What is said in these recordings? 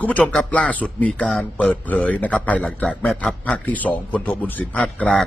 คุณผู้ชมครับล่าสุดมีการเปิดเผยนะครับภายหลังจากแม่ทัพภาคที่2พลโทบุญสินภาคกลาง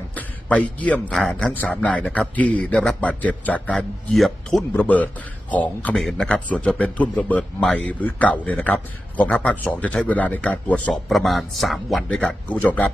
ไปเยี่ยมทหารทั้ง 3 นายนะครับที่ได้รับบาดเจ็บจากการเหยียบทุ่นระเบิดของเขมรนะครับ ส่วนจะเป็นทุ่นระเบิดใหม่หรือเก่าเนี่ยนะครับกองทัพภาค 2 จะใช้เวลาในการตรวจสอบประมาณ 3 วันด้วยกันคุณผู้ชมครับ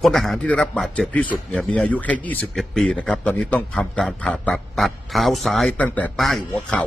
พลทหารที่ได้รับบาดเจ็บที่สุดเนี่ยมีอายุแค่ 21 ปีนะครับ ตอนนี้ต้องทำการผ่าตัดตัดเท้าซ้ายตั้งแต่ใต้หัวเข่า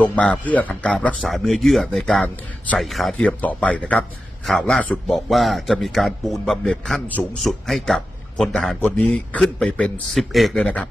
ลงมาเพื่อทำการรักษาเนื้อเยื่อในการใส่ขาเทียมต่อไปนะครับ ข่าวล่าสุดบอกว่าจะมีการปูนบำเหน็จขั้นสูงสุดให้กับพลทหารคนนี้ขึ้นไปเป็น10เอกเลยนะครับ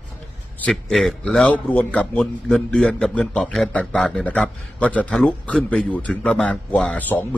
สิบเอกแล้วรวมกับเงินเงินเดือนกับเงินตอบแทนต่างๆเนี่ยนะครับ ก็จะทะลุขึ้นไปอยู่ถึงประมาณกว่า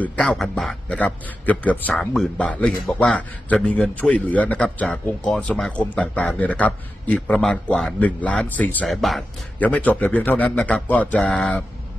29,000 บาทนะครับเกือบเกือบ30,000 บาท และเห็นบอกว่าจะมีเงินช่วยเหลือนะครับจากองค์กรสมาคมต่างๆเนี่ยนะครับ อีกประมาณกว่า1ล้าน4แสนบาท ยังไม่จบแต่เพียงเท่านั้นนะครับ ก็จะ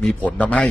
มีผลทำให้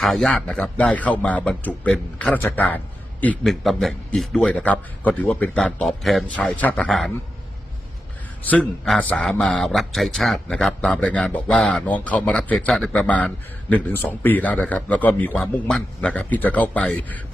ทายาทนะครับได้เข้ามาบรรจุเป็นข้าราชการอีกหนึ่งตำแหน่งอีกด้วยนะครับ ก็ถือว่าเป็นการตอบแทนชายชาติทหาร ซึ่งอาสามารับใช้ชาตินะครับ ตามรายงานบอกว่าน้องเขามารับใช้ชาติได้ประมาณ 1-2 ปีแล้วนะครับ แล้วก็มีความมุ่งมั่นนะครับ ที่จะเข้าไป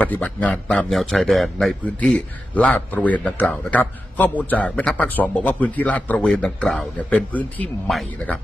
ปฏิบัติงานตามแนวชายแดนในพื้นที่ลาดตระเวนดังกล่าวนะครับ ข้อมูลจากแม่ทัพภาคสองบอกว่าพื้นที่ลาดตระเวนดังกล่าวเนี่ยเป็นพื้นที่ใหม่นะครับ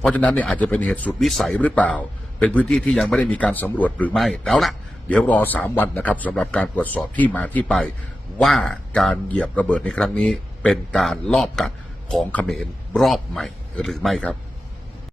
เพราะฉะนั้นเนี่ยอาจจะเป็นเหตุสุดวิสัยหรือเปล่า เป็นพื้นที่ที่ยังไม่ได้มีการสำรวจหรือไม่แล้วละเดี๋ยวรอสามวันนะครับสำหรับการตรวจสอบที่มาที่ไปว่าการเหยียบระเบิดในครั้งนี้ เป็นการลอบกัดของเขมรรอบใหม่หรือไม่ครับ